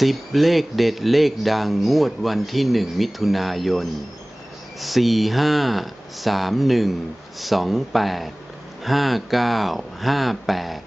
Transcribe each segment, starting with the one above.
สิบเลขเด็ดเลขดังงวดวันที่หนึ่งมิถุนายนสี่ห้าสามหนึ่งสองแปดห้าเก้าห้าแปด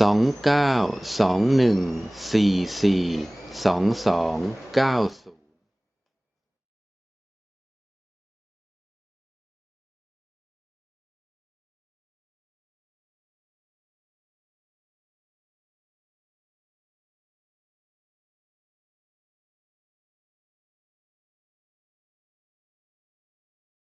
สองเก้าสองหนึ่งสี่สี่สองสองเก้า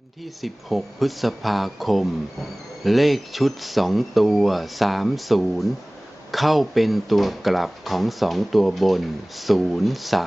วันที่ 16 พฤษภาคม เลขชุด 2 ตัว 30 เข้าเป็นตัวกลับของ 2 ตัวบน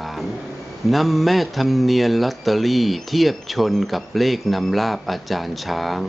03นำแม่ทำเนียนลอตเตอรี่เทียบชนกับเลขนำลาบอาจารย์ช้าง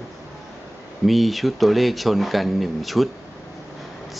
มีชุดตัวเลขชนกัน 1 ชุด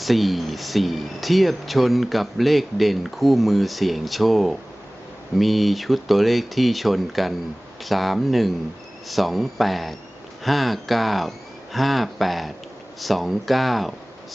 4 4 เทียบชนกับเลขเด่นคู่มือเสี่ยงโชค มีชุดตัวเลขที่ชนกัน 31 2 8 5 9 5 8 2 9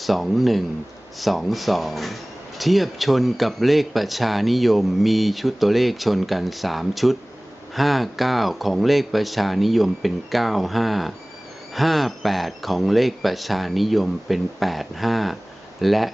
2 1 2 2 เทียบชนกับเลขประชานิยมมีชุดตัวเลขชนกัน 3 ชุด 5 9 ของเลขประชานิยมเป็น 9 5 5 8 ของเลขประชานิยมเป็น 8 5 และ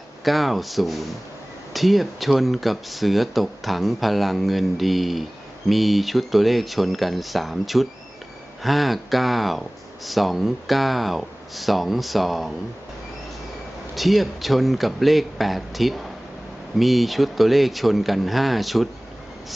90 เทียบชนกับเสือตกถังพลังเงินดี มีชุดตัวเลขชนกัน 3 ชุด 59 29 22เทียบชนกับเลข 8 ทิศ มีชุดตัวเลขชนกัน 5 ชุด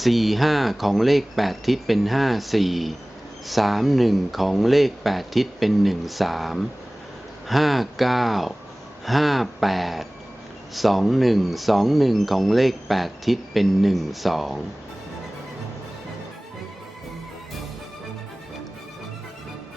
45 ของเลข 8 ทิศเป็น 54 31 ของเลข 8 ทิศเป็น 13 59 58 21 21 ของเลข 8 ทิศเป็น 12